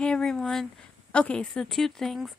Hey everyone. Okay, so two things.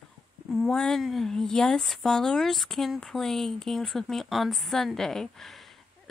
One, yes, followers can play games with me on Sunday.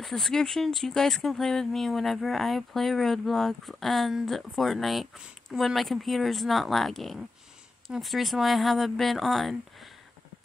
Subscriptions, you guys can play with me whenever I play Roblox and Fortnite when my computer is not lagging. That's the reason why I haven't been on.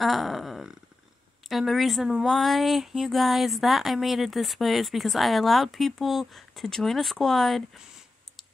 Um, and the reason why, you guys, that I made it this way is because I allowed people to join a squad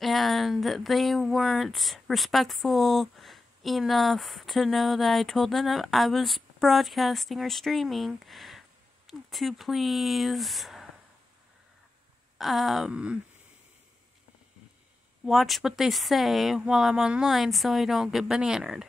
and they weren't respectful enough to know that I told them I was broadcasting or streaming to please um, watch what they say while I'm online so I don't get bananered.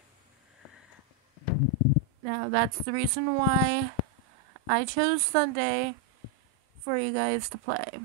Now, that's the reason why I chose Sunday for you guys to play.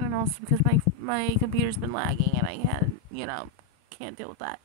And also because my my computer's been lagging and I had, you know, can't deal with that.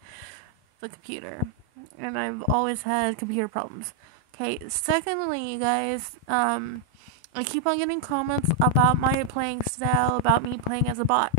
The computer. And I've always had computer problems. Okay, secondly, you guys, um, I keep on getting comments about my playing style, about me playing as a bot.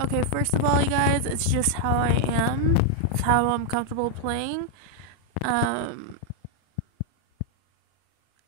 Okay, first of all, you guys, it's just how I am. It's how I'm comfortable playing. Um,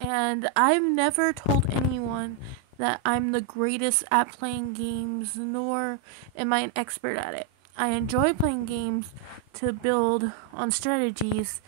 and I've never told anyone that I'm the greatest at playing games, nor am I an expert at it. I enjoy playing games to build on strategies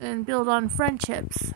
and build on friendships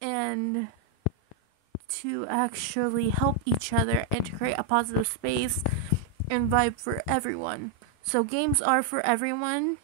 and to actually help each other and to create a positive space and vibe for everyone. So, games are for everyone,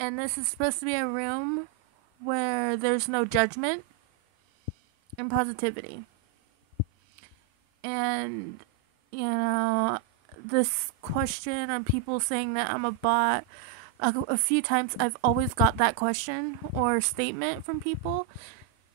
and this is supposed to be a room where there's no judgment and positivity. And, you know, this question on people saying that I'm a bot, a, a few times I've always got that question or statement from people,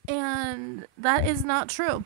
and that is not true.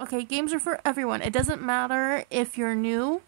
Okay, games are for everyone. It doesn't matter if you're new,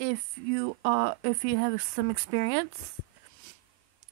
if you uh if you have some experience,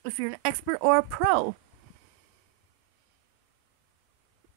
if you're an expert or a pro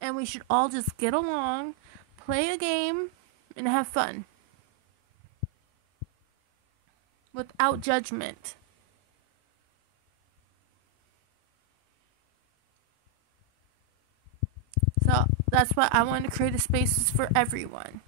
and we should all just get along, play a game, and have fun. Without judgment. So that's why I want to create a spaces for everyone.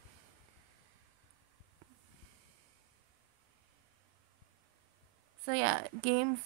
So yeah, games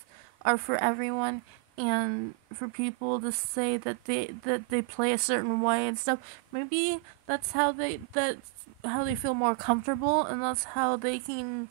are for everyone and for people to say that they that they play a certain way and stuff maybe that's how they that's how they feel more comfortable and that's how they can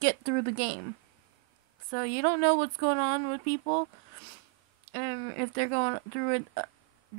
get through the game. So you don't know what's going on with people and if they're going through it uh,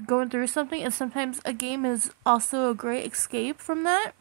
going through something and sometimes a game is also a great escape from that.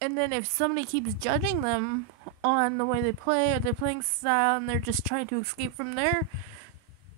And then if somebody keeps judging them on the way they play or their playing style and they're just trying to escape from their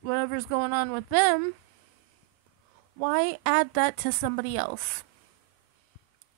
whatever's going on with them, why add that to somebody else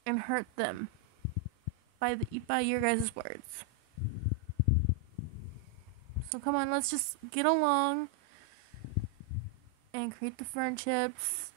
and hurt them by the, by your guys' words? So come on, let's just get along and create the friendships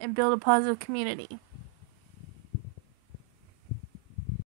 and build a positive community.